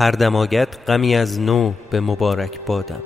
هر دماگت غمی از نو به مبارک بادم.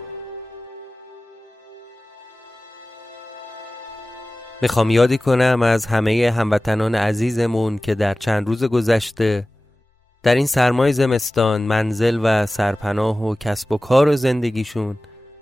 می‌خوام یادی کنم از همه هموطنان عزیزمون که در چند روز گذشته در این سرمای زمستان منزل و سرپناه و کسب و کار و زندگیشون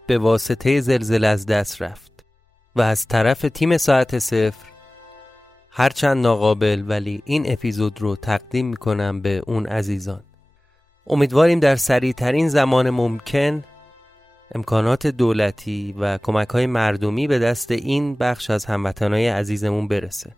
به واسطه زلزله از دست رفت و از طرف تیم ساعت صفر هرچند ناقابل ولی این اپیزود رو تقدیم می‌کنم به اون عزیزان. امیدواریم در سریع ترین زمان ممکن امکانات دولتی و کمک های مردمی به دست این بخش از هموطنهای عزیزمون برسه.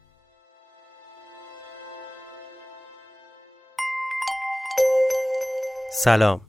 سلام.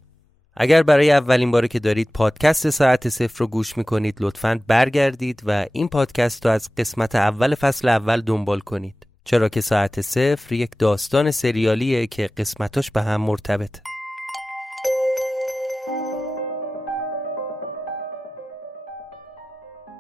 اگر برای اولین باره که دارید پادکست ساعت صفر رو گوش می‌کنید لطفا برگردید و این پادکست رو از قسمت اول فصل اول دنبال کنید. چرا که ساعت صفر یک داستان سریالیه که قسمتاش به هم مرتبطه.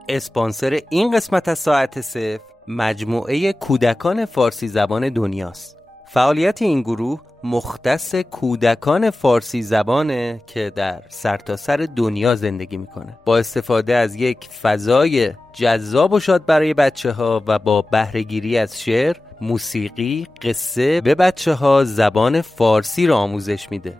اسپانسر این قسمت از ساعت صفر مجموعه کودکان فارسی زبان دنیاست. فعالیت این گروه مختص کودکان فارسی زبانه که در سرتاسر سر دنیا زندگی می‌کنه. با استفاده از یک فضای جذاب و شاد برای بچه ها و با بهرهگیری از شعر موسیقی قصه به بچه ها زبان فارسی را آموزش میده.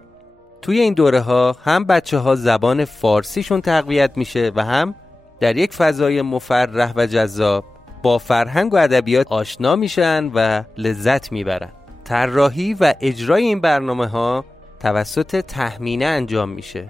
توی این دوره ها هم بچه ها زبان فارسیشون تقویت میشه و هم در یک فضای مفرح و جذاب با فرهنگ و ادبیات آشنا میشن و لذت می‌برن. طراحی و اجرای این برنامه ها توسط تحمینه انجام میشه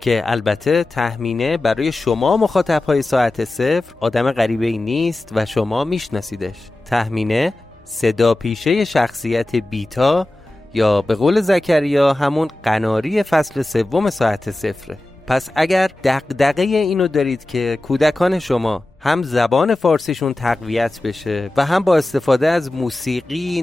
که البته تحمینه برای شما مخاطب های ساعت صفر آدم غریبه ای نیست و شما میشناسیدش. تحمینه صدا پیشه شخصیت بیتا یا به قول زکریا همون قناری فصل سوم ساعت صفره. پس اگر دقدقه اینو دارید که کودکان شما هم زبان فارسیشون تقویت بشه و هم با استفاده از موسیقی،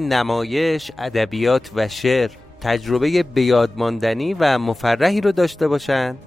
نمایش، ادبیات و شعر تجربه بیادماندنی و مفرحی رو داشته باشند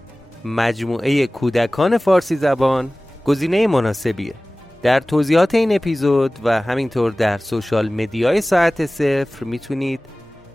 مجموعه کودکان فارسی زبان گزینه مناسبیه. در توضیحات این اپیزود و همینطور در سوشال مدیای ساعت صفر می‌تونید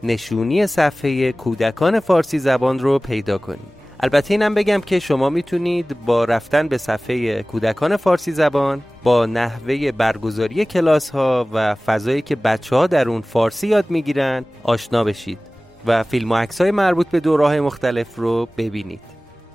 نشونی صفحه کودکان فارسی زبان رو پیدا کنید. البته اینم بگم که شما می‌تونید با رفتن به صفحه کودکان فارسی زبان با نحوه برگزاری کلاس ها و فضایی که بچه ها در اون فارسی یاد می‌گیرن آشنا بشید و فیلم و عکس های مربوط به دوره مختلف رو ببینید.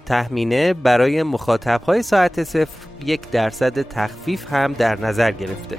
تحمینه برای مخاطب های ساعت صفر یک درصد تخفیف هم در نظر گرفته.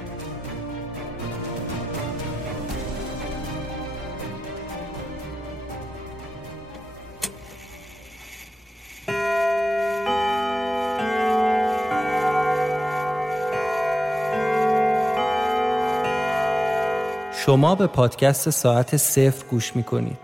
شما به پادکست ساعت صفر گوش می کنید.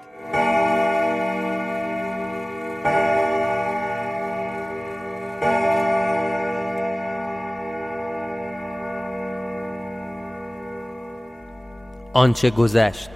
آنچه گذشت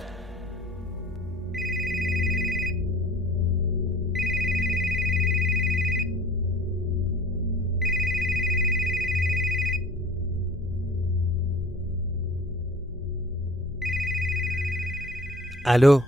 الو.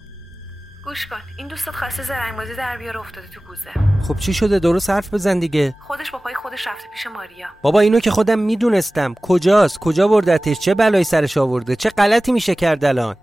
گوش کن. این دوستت خواسته زرنگبازی در بیاره افتاده تو کوزه. خب چی شده؟ درست حرف بزن دیگه. خودش با پای خودش رفته پیش ماریا. بابا اینو که خودم می‌دونستم. کجاست؟ کجا بردتش؟ چه بلایی سرش آورده؟ چه غلطی میشه کرد الان؟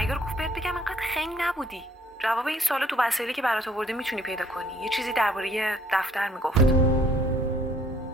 اگر گفت بهت بگم انقدر خنگ نبودی. جواب این سوالو تو وسایلی که برات آورده می‌تونی پیدا کنی. یه چیزی درباره دفتر می‌گفت.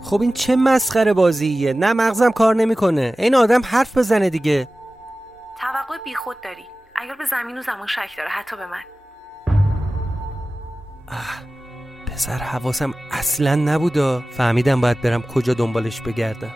خب این چه مسخره بازیه؟ نه مغزم کار نمی‌کنه. این آدم حرف بزنه دیگه. توقع بیخود داری. اگر به زمین و زمان شک داره حتی به من. پسر حواسم اصلا نبودا. فهمیدم باید برم کجا دنبالش بگردم.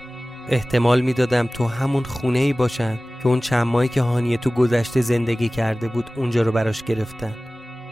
احتمال می‌دادم تو همون خونه ای باشن که اون چند ماهی که هانیه تو گذشته زندگی کرده بود اونجا رو براش گرفتن.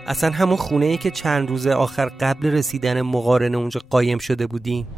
اصلا همون خونه ای که چند روز آخر قبل رسیدن مقارنه اونجا قایم شده بودیم.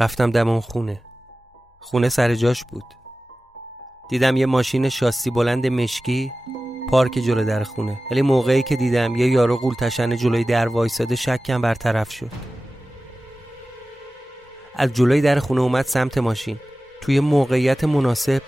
رفتم دم اون خونه. خونه سر جاش بود. دیدم یه ماشین شاسی بلند مشکی پارک جلو در خونه. ولی موقعی که دیدم یه یارو قول تشن جلوی در وایساده شکم برطرف شد. از جلوی در خونه اومد سمت ماشین. توی موقعیت مناسب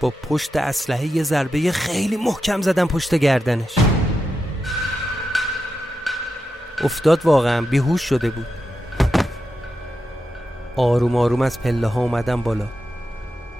با پشت اسلحه یه ضربه خیلی محکم زدم پشت گردنش. افتاد واقعا بیهوش شده بود. آروم آروم از پله ها اومدم بالا.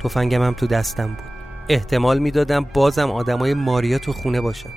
تفنگم هم تو دستم بود. احتمال می‌دادم بازم آدمای ماریا تو خونه باشن.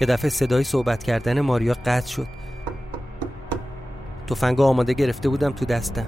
یه دفعه صدای صحبت کردن ماریا قطع شد. تفنگ آماده گرفته بودم تو دستم.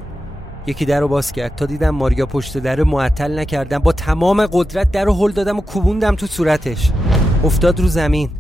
یکی در رو باز کرد. تا دیدم ماریا پشت در معطل نکردم. با تمام قدرت در رو هل دادم و کوبوندم تو صورتش. افتاد رو زمین.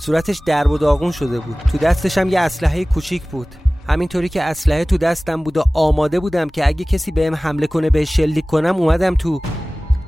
صورتش درب و داغون شده بود. تو دستش هم یه اسلحه کوچیک بود. همینطوری که اسلحه تو دستم بود و آماده بودم که اگه کسی بهم حمله کنه به شلیک کنم اومدم تو.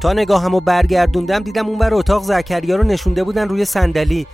تا نگاهمو برگردوندم دیدم اونور اتاق زکریا رو نشونده بودن روی صندلی.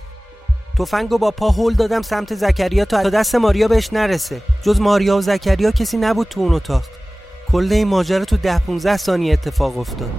تفنگو با پا هل دادم سمت زکریا تا دست ماریا بهش نرسه. جز ماریا و زکریا کسی نبود تو اون اتاق. کل این ماجرا تو ده 15 ثانیه اتفاق افتاد.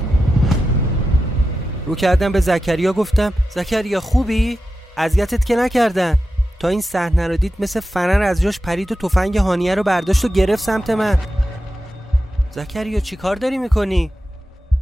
رو کردم به زکریا گفتم زکریا خوبی؟ اذیتت که نکردن؟ تا این صحنه رو دید مثل فنر از جاش پرید و تفنگ هانیه رو برداشت و گرفت سمت من. زکریا چی کار داری می‌کنی؟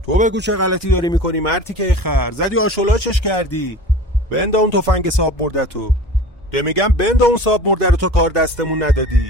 تو بگو چه غلطی داری می‌کنی مرتی که خر. زدی آشولاچش کردی. بند اون تفنگ ساب مرده تو. ده میگم بند اون ساب مرده رو تو کار دستمون ندادی.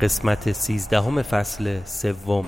قسمت سیزدهم فصل سوم.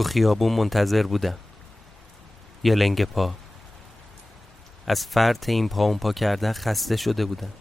تو خیابون منتظر بودم. یه لنگ پا. از فرط این پا اون پا کردن خسته شده بودم.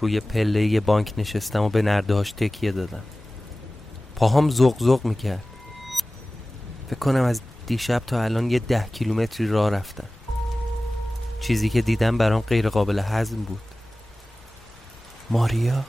روی پله یه بانک نشستم و به نردهاش تکیه دادم. پاهام زغ زغ می‌کرد. فکر کنم از دیشب تا الان یه ده کیلومتری راه رفتم. چیزی که دیدم برام غیر قابل هضم بود. ماریا؟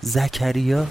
زکریا؟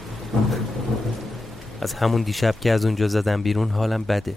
از همون دیشب که از اونجا زدم بیرون حالم بده.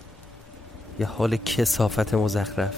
یه حال کسافت مزخرف.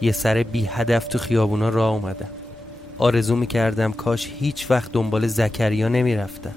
یه سر بی هدف تو خیابونا راه اومدم. آرزو می‌کردم کاش هیچ وقت دنبال زکریا نمی‌رفتم.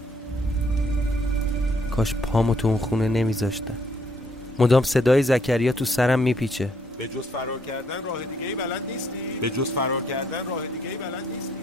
کاش پامو تو اون خونه نمیذاشتم. مدام صدای زکریا تو سرم میپیچه. به جز فرار کردن راه دیگه ای بلد نیستی؟ به جز فرار کردن راه دیگه ای بلد نیستی؟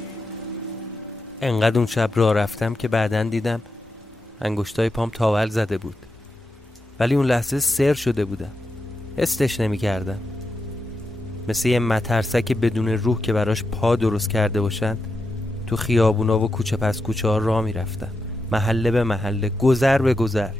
انقدر اون شب راه رفتم که بعدا دیدم انگشتای پام تاول زده بود. ولی اون لحظه سر شده بودم. استش نمی کردم مثل یه مترسک بدون روح که براش پا درست کرده باشند تو خیابونا و کوچه پس کوچه ها راه می‌رفتم. محله به محله گذر به گذر.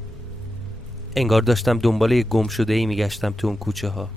انگار داشتم دنبال یه گم شده ای میگشتم تو اون کوچه ها.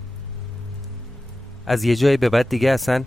از یه جایی به بعد دیگه اصلا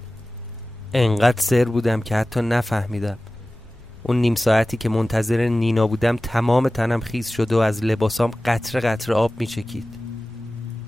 انقدر سر بودم که حتی نفهمیدم. اون نیم ساعتی که منتظر نینا بودم تمام تنم خیز شده و از لباسام قطره قطره آب میچکید.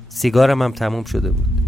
سیگارم هم تموم شده بود.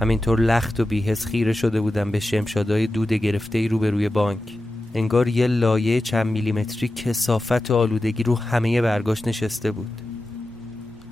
همینطور لخت و بیهس خیره شده بودم به شمشادای دود گرفته ای روبروی بانک. انگار یه لایه چند میلیمتری کسافت و آلودگی رو همه برگاش نشسته بود.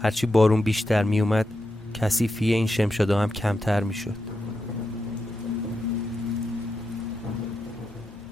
هرچی بارون بیشتر میومد کثیفی این شمشادا هم کمتر می‌شد.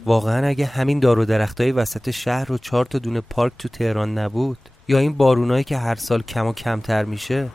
واقعا اگه همین دار و درختای وسط شهر و چهار تا دونه پارک تو تهران نبود یا این بارونایی که هر سال کم و کمتر میشه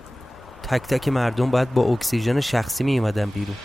تک تک مردم باید با اکسیژن شخصی می اومدن بیرون.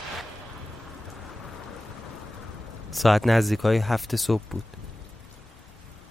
ساعت نزدیک های هفت صبح بود.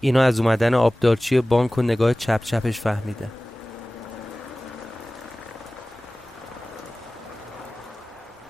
اینا از اومدن آبدارچی بانک و نگاه چپ چپش فهمیدن.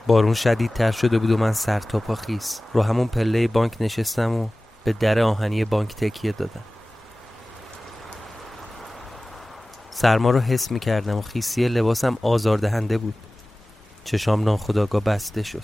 بارون شدیدتر شده بود و من سر تا پا خیس. رو همون پله بانک نشستم و به در آهنی بانک تکیه دادم. سرما رو حس می کردم و خیسی لباسم آزاردهنده بود. چشام ناخداگاه بسته شد.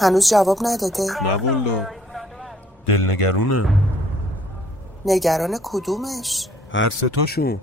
هنوز جواب نداده. نه والا دلنگرونه. نگران کدومش؟ هر ستاشون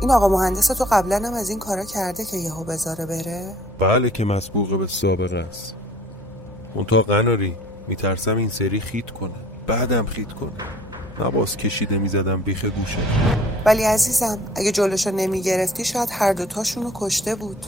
این آقا مهندس تو قبلا هم از این کارا کرده که یهو بذاره بره؟ بله که مسبوقه به سابقه است. اون تا قناری. میترسم این سری خیت کنه. بعدم خیت کنه. نباز کشیده می‌زدم بیخ گوشه. ولی عزیزم اگه جلوشو نمی‌گرفتی شاید هر دوتاشونو کشته بود.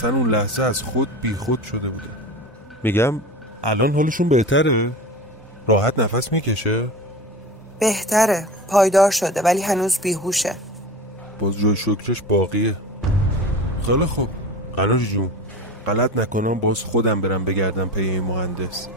اصلا اون لحظه از خود بی خود شده بوده. میگم الان حالشون بهتره؟ راحت نفس می‌کشه؟ بهتره پایدار شده ولی هنوز بیهوشه. باز جای شکرش باقیه. خیلی خوب. قناش جون غلط نکنم باز خودم برم بگردم پی این مهندس.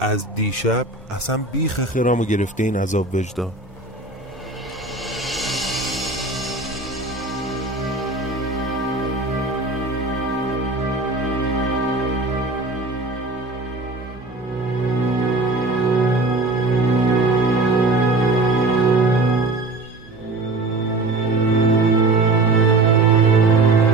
از دیشب اصلا بیخ خیرامو گرفته این عذاب وجدان.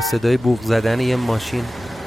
صدای بوق زدن یه ماشین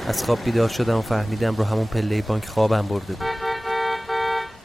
از خواب بیدار شدم و فهمیدم رو همون پله بانک خوابم برده بود.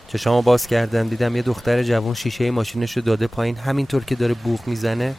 چشامو باز کردم دیدم یه دختر جوان شیشه ماشینش رو داده پایین. همینطور که داره بوغ می‌زنه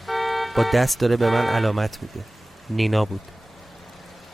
با دست داره به من علامت میده. نینا بود.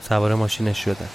سوار ماشینش شدم.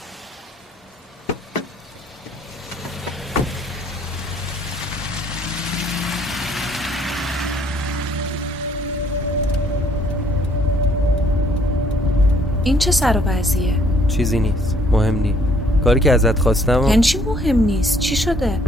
این چه سر و وضعیه؟ چیزی نیست. مهم نیست. کاری که ازت خواستم و... یعنی چی مهم نیست؟ چی شده؟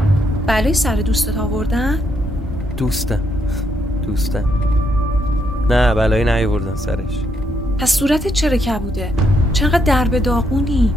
بلای سر دوستت آوردن؟ دوستم. دوستم. نه بلایی نیاوردن سرش. پس صورتت چرا کبوده چقدر درب داغونی؟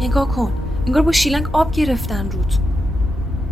نگاه کن. انگار با شیلنگ آب گرفتن رود.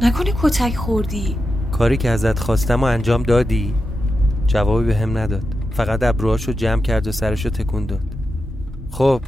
نکنه کتک خوردی. کاری که ازت خواستم و انجام دادی جوابی به هم نداد. فقط ابروهاشو جمع کرد و سرشو تکون داد. خب.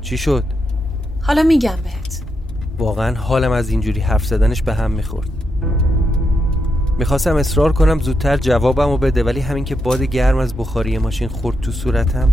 چی شد؟ حالا میگم بهت. واقعا حالم از اینجوری حرف زدنش به هم می‌خورد. می‌خواستم اصرار کنم زودتر جوابم رو بده ولی همین که باد گرم از بخاری ماشین خورد تو صورتم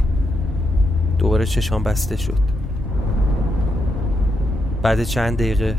دوباره چشام بسته شد. بعد چند دقیقه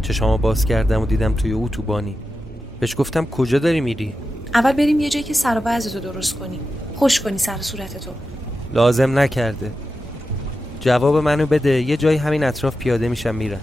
چشامو باز کردم و دیدم توی اتوبانی. بهش گفتم کجا داری میری؟ اول بریم یه جایی که سر و تو درست کنی. خوش کنی سر صورتتو لازم نکرده. جواب منو بده. یه جایی همین اطراف پیاده میشم میرم.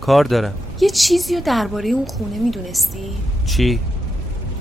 کار دارم. یه چیزی رو درباره اون خونه می‌دونستی؟ چی؟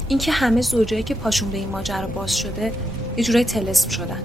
اینکه همه زوجایی که پاشون به این ماجرا باز شده یه جورایی تلسم شدن.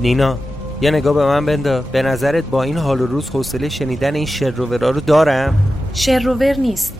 نینا یه نگاه به من بندا. به نظرت با این حال و روز حوصله شنیدن این شروورا رو دارم؟ شروور نیست.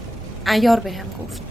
ایار به هم گفت.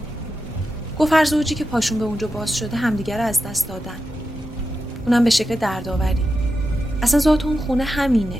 گفت هر زوجی که پاشون به اونجا باز شده همدیگر از دست دادن. اونم به شکل دردآوری. اصلا ذات اون خونه همینه.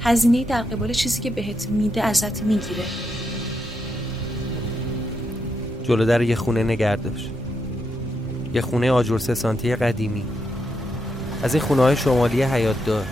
هزینه در قبال چیزی که بهت میده ازت می‌گیره. جلو در یه خونه نگردش یه خونه آجر سه سانتی قدیمی. از این خونه های شمالی حیات دار.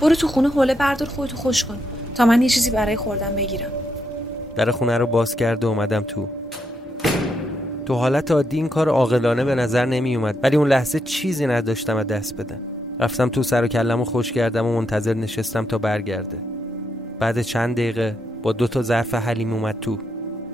برو تو خونه حوله بردار خودتو خوش کن تا من یه چیزی برای خوردن بگیرم. در خونه رو باز کرد و اومدم تو. تو حالت عادی این کار عاقلانه به نظر نمی اومد ولی اون لحظه چیزی نداشتم و دست بدم. رفتم تو سر و کلم و خوش کردم و منتظر نشستم تا برگرده. بعد چند دقیقه با دو تا ظرف حلیم اومد تو.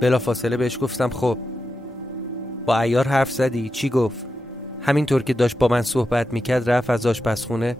بلا فاصله بهش گفتم خب با ایار حرف زدی؟ چی گفت؟ همینطور که داشت با من صحبت می‌کرد رفت از آشپزخونه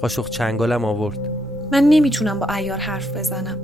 قاشق چنگالم آورد. من نمی‌تونم با ایار حرف بزنم.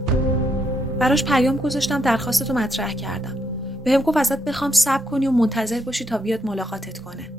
براش پیام گذاشتم درخواستتو مطرح کردم. بهم گفت ازت بخوام صبر کنی و منتظر باشی تا بیاد ملاقاتت کنه.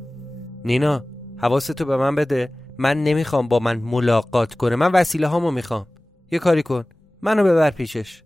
نینا حواستو به من بده. من نمی‌خوام با من ملاقات کنه. من وسیله هامو می‌خوام. یه کاری کن. منو ببر پیشش.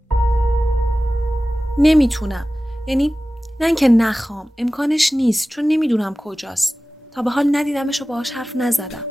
نمی‌تونم. یعنی نه اینکه نخوام. امکانش نیست. چون نمی‌دونم کجاست. تا به حال ندیدمش و باهاش حرف نزدم.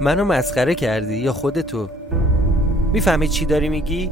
منو مسخره کردی یا خودتو؟ می‌فهمی چی داری میگی؟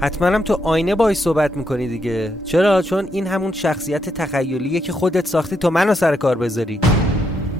حتما هم تو آینه باهاش صحبت می‌کنی دیگه. چرا؟ چون این همون شخصیت تخیلیه که خودت ساختی تو منو سر کار بذاری.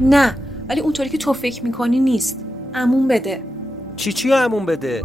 نه ولی اونطوری که تو فکر می‌کنی نیست. امون بده. چی چی امون بده؟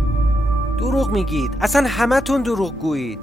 دروغ میگید. اصلا همتون دروغ گویید.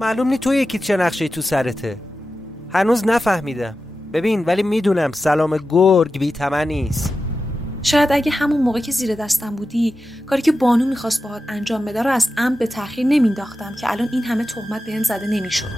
معلوم نی تو یکی چه نقشه تو سرته. هنوز نفهمیدم. ببین ولی می‌دونم سلام گرگ بی نیست شاید اگه همون موقع که زیر دستم بودی کاری که بانو می‌خواست باهات انجام بده رو از ام به تاخیر نمینداختم که الان این همه تهمت بهم زده نمی‌شد.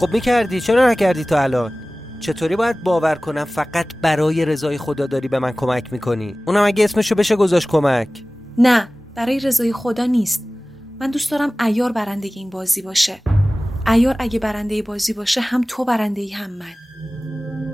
خب می‌کردی. چرا نکردی تو الان؟ چطوری باید باور کنم فقط برای رضای خدا داری به من کمک می‌کنی؟ اونم اگه اسمشو بشه گذاشت کمک. نه برای رضای خدا نیست. من دوست دارم ایار برنده این بازی باشه. ایار اگه برنده بازی باشه هم تو برنده ای هم من.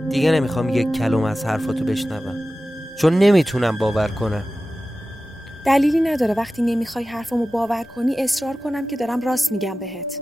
دیگه نمی‌خوام یک کلم از حرفاتو بشنوم. چون نمی‌تونم باور کنم. دلیلی نداره. وقتی نمی‌خوای حرفمو باور کنی اصرار کنم که دارم راست میگم بهت.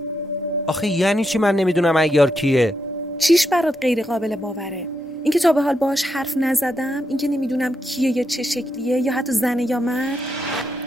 آخه یعنی چی من نمی‌دونم ایار کیه؟ چیش برات غیر قابل باوره؟ اینکه تا به حال باهاش حرف نزدم اینکه نمی‌دونم کیه یا چه شکلیه یا حتی زنه یا مرد.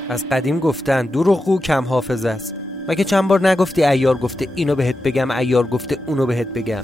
از قدیم گفتن دروغگو کم حافظ است. مگه چند بار نگفتی ایار گفته اینو بهت بگم ایار گفته اونو بهت بگم؟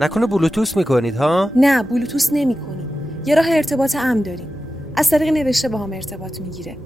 نکنه بلوتوس می‌کنید ها؟ نه بلوتوس نمی‌کنیم یه راه ارتباط ام داریم. از طریق نوشته با هم ارتباط می‌گیره.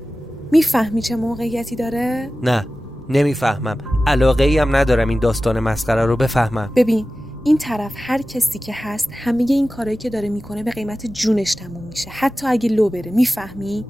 می‌فهمی چه موقعیتی داره؟ نه نمی‌فهمم. علاقه ای هم ندارم این داستان مسخره رو بفهمم. ببین این طرف هر کسی که هست همه این کارهایی که داره می‌کنه به قیمت جونش تموم میشه. حتی اگه لو بره می‌فهمی؟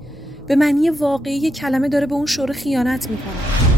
به معنی واقعی کلمه داره به اون شوره خیانت می‌کنه.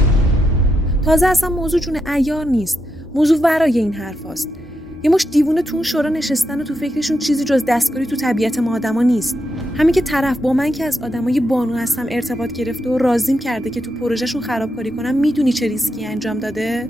تازه اصلا موضوع جون ایار نیست. موضوع ورای این حرف هست. یه مش دیوونه تو اون شورا نشستن و تو فکرشون چیزی جز دستکاری تو طبیعت ما آدما نیست. همین که طرف با من که از آدمای بانو هستم ارتباط گرفته و رازیم کرده که تو پروژهشون خرابکاری کنم می‌دونی چه ریسکی انجام داده؟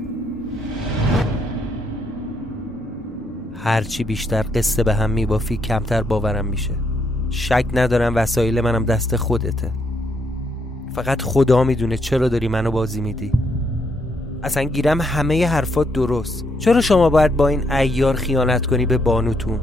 هرچی بیشتر قصه به هم میبافی کمتر باورم میشه. شک ندارم وسایل منم دست خودته. فقط خدا می‌دونه چرا داری منو بازی میدی. اصلا گیرم همه حرفات درست. چرا شما باید با این ایار خیانت کنی به بانوتون؟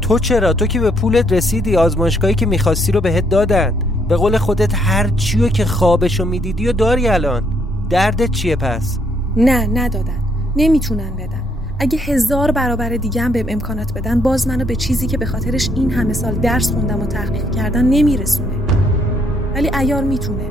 تو چرا؟ تو که به پولت رسیدی آزمایشگاهی که می‌خواستی رو بهت دادن به قول خودت هر چیو که خوابشو می‌دیدی و داری الان. دردت چیه پس؟ نه ندادن. نمی‌تونن بدن. اگه هزار برابر دیگه هم بهم امکانات بدن باز منو به چیزی که به خاطرش این همه سال درس خوندم و تحقیق کردن نمیرسونه. ولی ایار می‌تونه.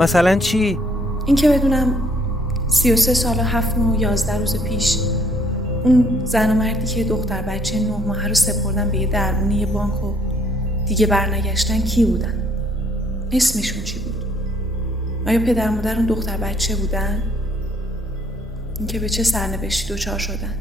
مثلا چی؟ اینکه بدونم سی و سه سال و هفت ماه و یازده روز پیش اون زن و مردی که دختر بچه نه ماه رو سپردن به یه دربونه یه بانک و دیگه برنگشتن کی بودن؟ اسمشون چی بود؟ آیا پدر مادر اون دختر بچه بودن؟ اینکه به چه سرنوشتی دوچار شدن؟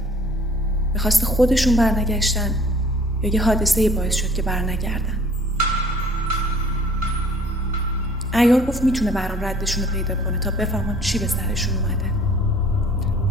به خواست خودشون برنگشتن یا یه حادثه باعث شد که برنگردن؟ ایار گفت می‌تونه برام ردشون رو پیدا کنه تا بفهمم چی به سرشون اومده.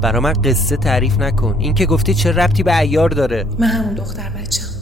برا من قصه تعریف نکن. این که گفتی چه ربطی به ایار داره؟ من همون دختر بچم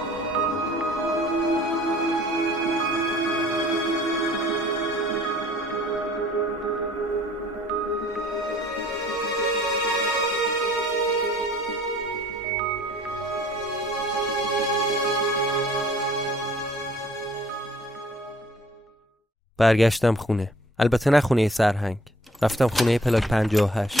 برگشتم خونه. البته نه خونه سرهنگ. رفتم خونه پلاک 58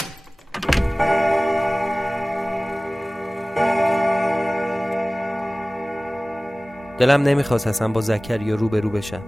دلم نمی‌خواست اصلا با زکریا روبرو بشم.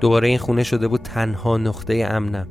دوباره این خونه شده بود تنها نقطه امنم.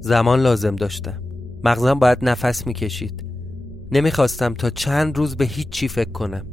زمان لازم داشتم. مغزم باید نفس می‌کشید. نمی‌خواستم تا چند روز به هیچ چی فکر کنم.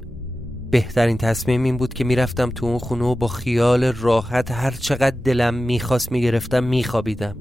بهترین تصمیم این بود که می‌رفتم تو اون خونه و با خیال راحت هر چقدر دلم می‌خواست می‌گرفتم میخوابیدم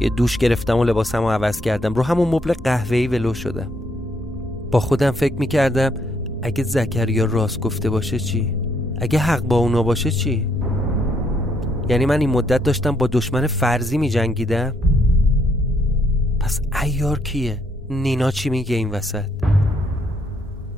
یه دوش گرفتم و لباسم رو عوض کردم رو همون مبل قهوه‌ای ولو شدم با خودم فکر می‌کردم اگه زکریا راست گفته باشه چی؟ اگه حق با اونا باشه چی؟ یعنی من این مدت داشتم با دشمن فرضی میجنگیدم؟ پس ایار کیه؟ نینا چی میگه این وسط؟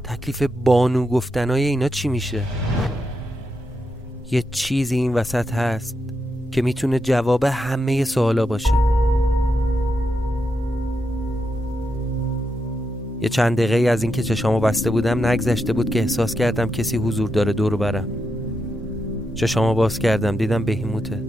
تکلیف بانو گفتنای اینا چی میشه؟ یه چیزی این وسط هست که می‌تونه جواب همه سوالا باشه. یه چند دقیقه از اینکه چشامو بسته بودم نگذشته بود که احساس کردم کسی حضور داره دور برم. چشامو باز کردم دیدم بهیموته.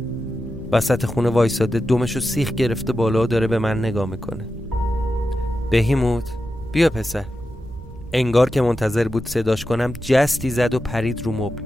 وسط خونه وایساده دومشو سیخ گرفته بالا داره به من نگاه می‌کنه. بهیموت بیا پسر. انگار که منتظر بود صداش کنم جستی زد و پرید رو مبل.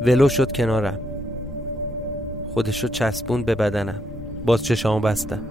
ولو شد کنارم. خودش رو چسبون به بدنم. باز چشامو بستم.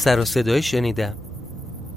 سر و صدایی شنیدم.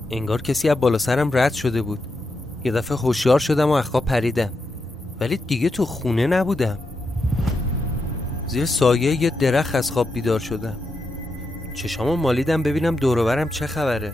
انگار کسی از بالا سرم رد شده بود. یه دفعه هوشیار شدم و اخواب پریدم. ولی دیگه تو خونه نبودم. زیر سایه یه درخت از خواب بیدار شدم. چشامو مالیدم ببینم دوروبرم چه خبره.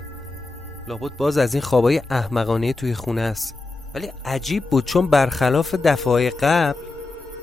لابد باز از این خوابای احمقانه توی خونه است. ولی عجیب بود چون برخلاف دفعه قبل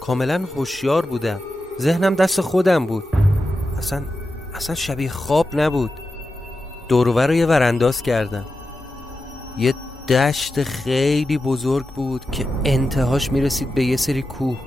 کاملا هوشیار بودم. ذهنم دست خودم بود. اصلا اصلا شبیه خواب نبود. دورور رو یه ورانداز کردم. یه دشت خیلی بزرگ بود که انتهاش می‌رسید به یه سری کوه.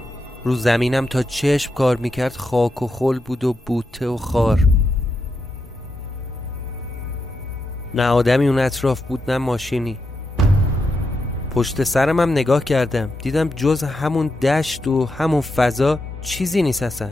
رو زمینم تا چشم کار می‌کرد خاک و خل بود و بوته و خار. نه آدمی اون اطراف بود نه ماشینی. پشت سرم هم نگاه کردم. دیدم جز همون دشت و همون فضا چیزی نیست اصلا.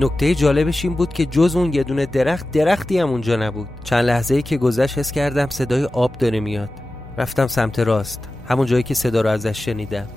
نکته جالبش این بود که جز اون یه دونه درخت درختی هم اونجا نبود. چند لحظه ای که گذشت حس کردم صدای آب داره میاد. رفتم سمت راست همون جایی که صدا رو ازش شنیدم.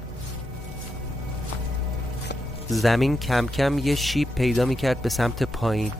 زمین کم کم یه شیب پیدا می‌کرد به سمت پایین.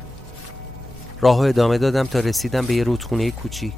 راه ادامه دادم تا رسیدم به یه رودخونه کوچیک.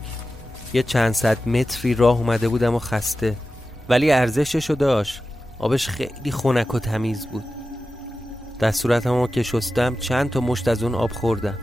یه چند صد متری راه اومده بودم و خسته. ولی ارزشش رو داشت. آبش خیلی خنک و تمیز بود. در صورتم که شستم چند تا مشت از اون آب خوردم.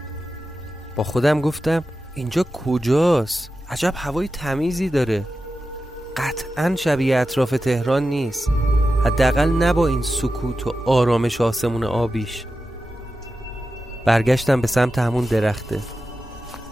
با خودم گفتم اینجا کجاست؟ عجب هوای تمیزی داره. قطعا شبیه اطراف تهران نیست. حداقل نه با این سکوت و آرامش آسمون آبیش. برگشتم به سمت همون درخته.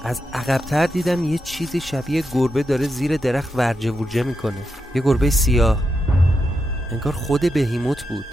از عقبتر دیدم یه چیزی شبیه گربه داره زیر درخت ورجه ورجه می‌کنه. یه گربه سیاه. انگار خود بهیموت بود.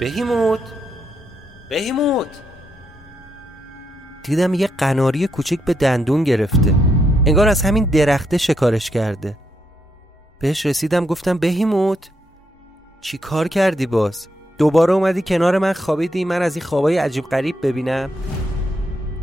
بهیموت. بهیموت. دیدم یه قناری کوچیک به دندون گرفته. انگار از همین درخته شکارش کرده. بهش رسیدم گفتم بهیموت چی کار کردی باز؟ دوباره اومدی کنار من خوابیدی؟ من از این خوابای عجیب غریب ببینم.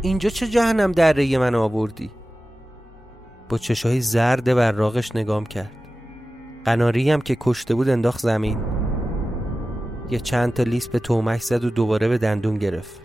اینجا چه جهنم دره من آوردی؟ با چشای زرد براغش نگام کرد. قناری هم که کشته بود انداخت زمین. یه چند تا لیست به تومک زد و دوباره به دندون گرفت.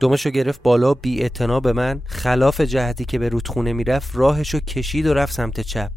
دومشو گرفت بالا بی به من خلاف جهتی که به رودخونه می‌رفت راهشو کشید و رفت سمت چپ.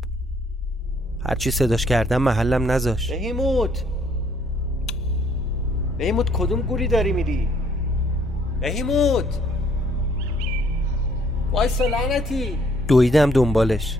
هرچی صداش کردم محلم نذاش بهیموت! بهیموت کدوم گوری داری میری؟ بهیموت! وایسا لعنتی! دویدم دنبالش.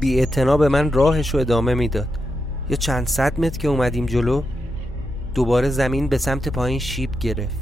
بی به من راهش رو ادامه می‌داد. یا چند صد متر که اومدیم جلو دوباره زمین به سمت پایین شیب گرفت.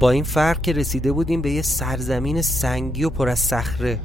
با این فرق که رسیده بودیم به یه سرزمین سنگی و پر از صخره.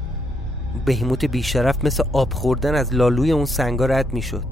بهیموت بیشرف مثل آب خوردن از لالوی اون سنگا رد می‌شد.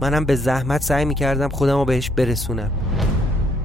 منم به زحمت سعی می‌کردم خودم رو بهش برسونم.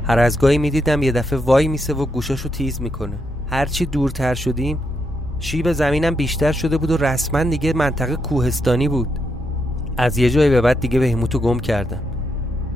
هر از گاهی می‌دیدم یه دفعه وای میسه و گوشاشو تیز می‌کنه. هرچی دورتر شدیم شیب زمینم بیشتر شده بود و رسما دیگه منطقه کوهستانی بود. از یه جای به بعد دیگه بهیموتو گم کردم.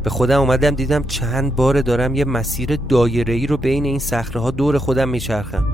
به خودم اومدم دیدم چند بار دارم یه مسیر دایره ای رو بین این صخره ها دور خودم میچرخم.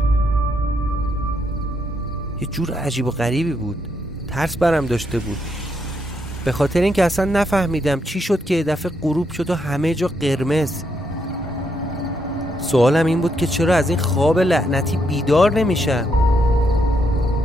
یه جور عجیب و غریبی بود. ترس برم داشته بود. به خاطر اینکه اصلا نفهمیدم چی شد که دفعه غروب شد و همه جا قرمز. سوالم این بود که چرا از این خواب لعنتی بیدار نمیشم؟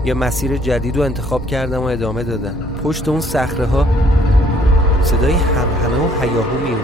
یه مسیر جدید رو انتخاب کردم و ادامه دادم. پشت اون صخره ها صدای همه و حیاهو می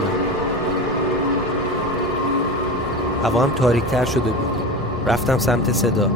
هوا هم تاریکتر شده بود. رفتم سمت صدا.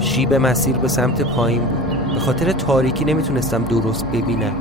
شیب مسیر به سمت پایین بود. به خاطر تاریکی نمی‌تونستم درست ببینم.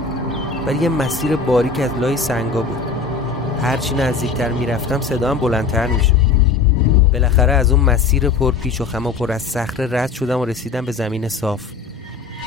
ولی یه مسیر باریک از لای سنگا بود. هرچی نزدیکتر می‌رفتم صدا هم بلندتر می‌شد. بالاخره از اون مسیر پر پیچ و خم و پر از صخره رد شدم و رسیدم به زمین صاف.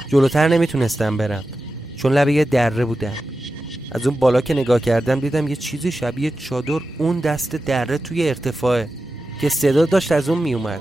جلوتر نمی‌تونستم برم. چون لبه یه دره بودم از اون بالا که نگاه کردم دیدم یه چیزی شبیه چادر اون دست دره توی ارتفاعه که صدا داشت از اون میومد.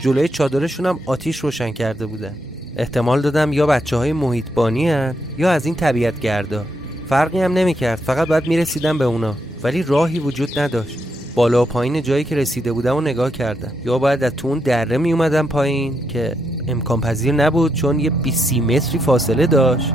جلوی چادرشون هم آتیش روشن کرده بودن. احتمال دادم یا بچه های محیطبانی هن یا از این طبیعت گردا فرقی هم نمی‌کرد. فقط باید می‌رسیدم به اونا. ولی راهی وجود نداشت. بالا و پایین جایی که رسیده بودم و نگاه کردم. یا باید از تو اون دره می اومدم پایین که امکان پذیر نبود چون یه 20 متری فاصله داشت.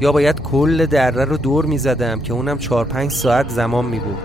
یا باید کل دره رو دور می زدم که اونم 4 5 ساعت زمان می بود.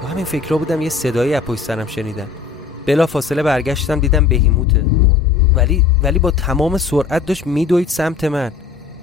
تو همین فکرها بودم یه صدایی از پشت سرم شنیدم. بلا فاصله برگشتم دیدم بهیموته. ولی ولی با تمام سرعت داشت میدوید سمت من.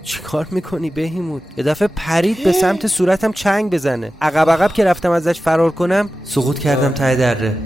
چیکار می‌کنی بهیمود یه دفعه پرید به سمت صورتم چنگ بزنه. عقب عقب که رفتم ازش فرار کنم سقوط کردم ته دره.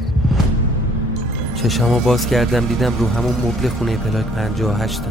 چشامو باز کردم دیدم رو همون مبل خونه پلاک 58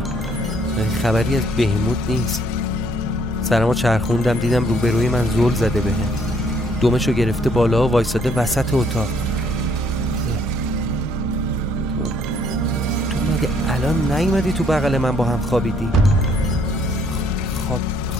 ولی خبری از بهیموت نیست. سرمو چرخوندم دیدم روبروی من زل زده بهم. دومشو گرفته بالا و وایساده وسط اتاق. تو مگه الان نیومدی تو بغل من با هم خوابیدی؟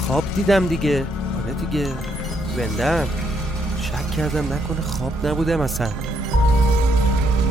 خواب دیدم دیگه. آره دیگه. زندم. شک کردم نکنه خواب نبودم اصلا.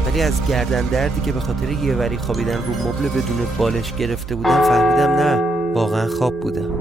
ولی از گردن دردی که به خاطر یه وری خوابیدن رو مبل بدون بالش گرفته بودم فهمیدم نه. واقعا خواب بودم.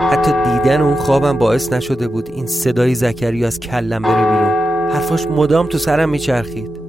حتی دیدن اون خوابم باعث نشده بود این صدای زکریا از کلم بره بیرون. حرفاش مدام تو سرم میچرخید.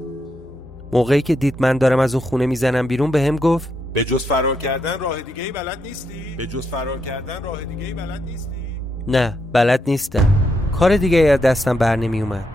موقعی که دید من دارم از اون خونه می‌زنم بیرون به هم گفت به جز فرار کردن راه دیگه ای بلد نیستی؟ به جز فرار کردن راه دیگه ای بلد نیستی؟ نه بلد نیستم. کار دیگه ای از دستم بر نمی اومد.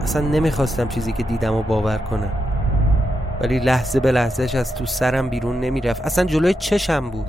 اصلا نمی‌خواستم چیزی که دیدم و باور کنم. ولی لحظه به لحظهش از تو سرم بیرون نمی‌رفت اصلا جلوی چشم بود.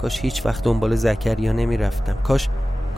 کاش هیچ وقت دنبال زکریا نمی‌رفتم کاش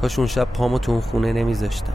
کاش اون شب پامو تو اون خونه نمیذاشتم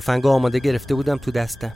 تفنگ آماده گرفته بودم تو دستم.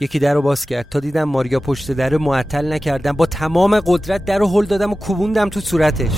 یکی در رو باز کرد. تا دیدم ماریا پشت در معطل نکردم. با تمام قدرت در رو هل دادم و کوبوندم تو صورتش.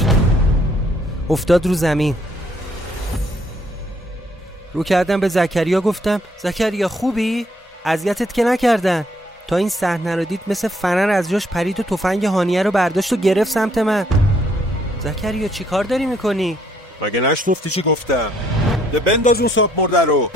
افتاد رو زمین. رو کردم به زکریا گفتم زکریا خوبی؟ اذیتت که نکردن. تا این صحنه رو دید مثل فنر از جاش پرید و تفنگ هانیه رو برداشت و گرفت سمت من. زکریا چی کار داری می‌کنی؟ مگه نشنفتی چی گفتم؟ ده بنداز اون صاحب مرده رو.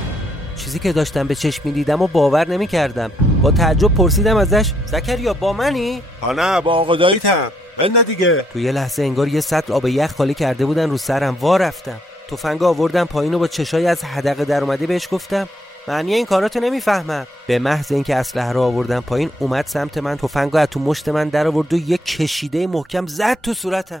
چیزی که داشتم به چشم دیدم و باور نمی کردم با تعجب پرسیدم ازش زکریا با منی؟ ها نه با آقا داییتم بنده دیگه. تو یه لحظه انگار یه سطل آب یخ خالی کرده بودن رو سرم. وا رفتم. تفنگ آوردم پایین و با چشای از حدقه در اومده بهش گفتم معنی این کاراتو نمی‌فهمم. به محض اینکه اسلحه رو آوردم پایین اومد سمت من تفنگو از تو مشت من در آورد و یه کشیده محکم زد تو صورتم.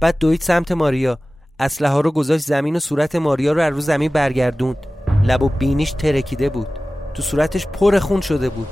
بعد دوید سمت ماریا. اسلحه ها رو گذاشت زمین و صورت ماریا رو از رو زمین برگردوند. لب و بینیش ترکیده بود. تو صورتش پر خون شده بود.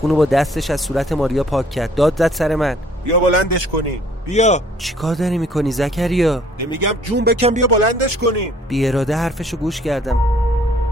خونو با دستش از صورت ماریا پاک کرد. داد زد سر من. بیا بلندش کنی. بیا. چیکار داری می‌کنی زکریا؟ نمیگم جون بکن بیا بلندش کنی. بی اراده حرفشو گوش کردم.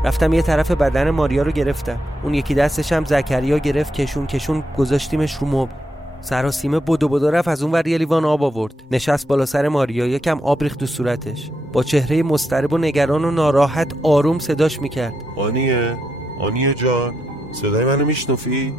رفتم یه طرف بدن ماریا رو گرفتم. اون یکی دستش هم زکریا گرفت کشون کشون گذاشتیمش رو مبل. سراسیمه بدو بدو رفت از اون ور یه لیوان آب آورد. نشست بالا سر ماریا یکم آب ریخت تو صورتش. با چهره مضطرب و نگران و ناراحت آروم صداش می‌کرد. آنیه؟ آنیه جان صدای منو میشنفی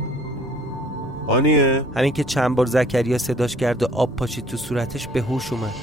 آنیه؟ همین که چند بار زکریا صداش کرد و آب پاشید تو صورتش به هوش اومد.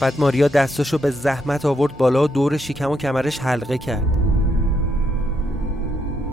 بعد ماریا دستاشو به زحمت آورد بالا و دور شکم و کمرش حلقه کرد.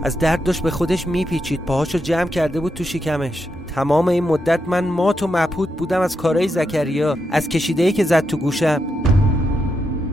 از درد داشت به خودش میپیچید پاهاشو جمع کرده بود تو شکمش. تمام این مدت من مات و مبهوت بودم از کارهای زکریا از کشیدهی که زد تو گوشم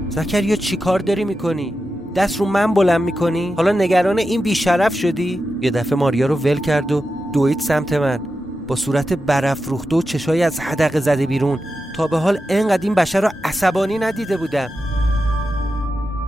زکریا چی کار داری می‌کنی؟ دست رو من بلند می‌کنی؟ حالا نگران این بیشرف شدی؟ یه دفعه ماریا رو ول کرد و دوید سمت من با صورت برافروخته و چشای از حدقه زده بیرون تا به حال انقدر این بشر رو عصبانی ندیده بودم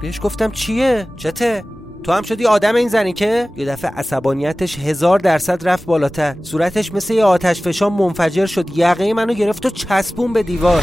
بهش گفتم چیه؟ چته؟ تو هم شدی آدم این زنی که یه دفعه عصبانیتش هزار درصد رفت بالاتر. صورتش مثل یه آتش فشان منفجر شد. یقه منو گرفت و چسبون به دیوار.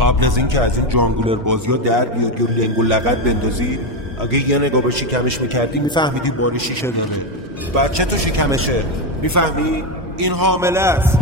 قبل از اینکه از این جانگولر بازی ها در بیاد یا لنگ و بندازی اگه یه نگاه به شکمش می‌کردی میفهمیدی باری شیشه داره بچه تو شکمشه. می‌فهمی؟ این حامله است.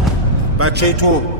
بچه تو.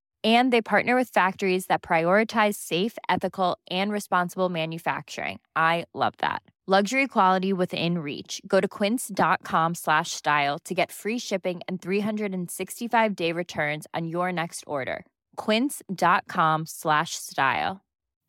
and they partner with factories that prioritize safe, ethical, and responsible manufacturing. I love that. Luxury quality within reach. Go to quince.com slash style to get free shipping and 365 day returns on your next order. Quince.com slash style.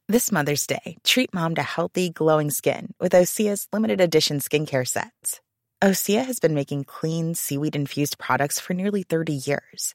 This Mother's Day, treat mom to healthy, glowing skin with Osea's limited edition skincare sets. Osea has been making clean, seaweed infused products for nearly 30 years.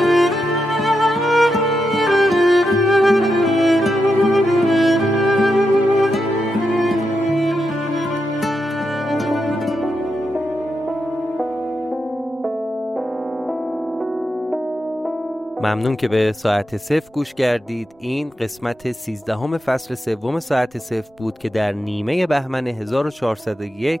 ممنون که به ساعت صفر گوش کردید. این قسمت 13 فصل سوم ساعت صفر بود که در نیمه بهمن 1401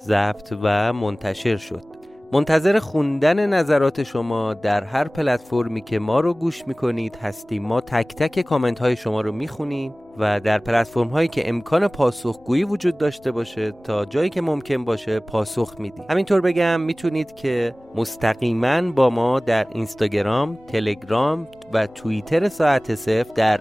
ضبط و منتشر شد. منتظر خوندن نظرات شما در هر پلتفرمی که ما رو گوش می‌کنید هستیم. ما تک تک کامنت های شما رو می‌خونیم. و در پلتفرم هایی که امکان پاسخگویی وجود داشته باشه تا جایی که ممکن باشه پاسخ میدیم همینطور بگم می‌تونید که مستقیما با ما در اینستاگرام، تلگرام و توییتر ساعت صفر در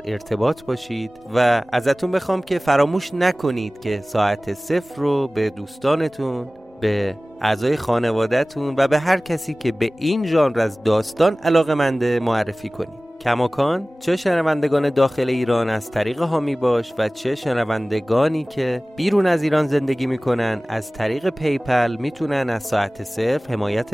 ارتباط باشید و ازتون بخوام که فراموش نکنید که ساعت صفر رو به دوستانتون به اعضای خانوادهتون و به هر کسی که به این ژانر از داستان علاقه منده معرفی کنید. کماکان چه شنوندگان داخل ایران از طریق هامی باش و چه شنوندگانی که بیرون از ایران زندگی می‌کنن از طریق پیپل می‌تونن از ساعت صرف حمایت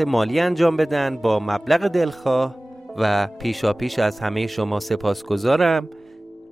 مالی انجام بدن با مبلغ دلخواه و پیشا پیش از همه شما سپاسگزارم.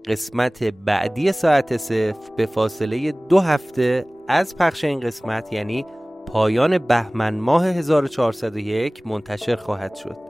قسمت بعدی ساعت صفر به فاصله دو هفته از پخش این قسمت یعنی پایان بهمن ماه 1401 منتشر خواهد شد.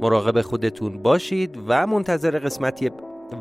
مراقب خودتون باشید و منتظر قسمتی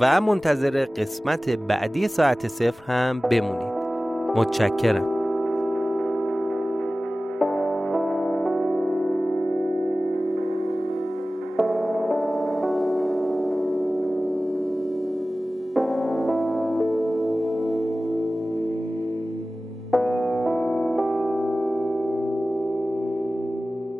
و منتظر قسمت بعدی ساعت صفر هم بمونید. متشکرم.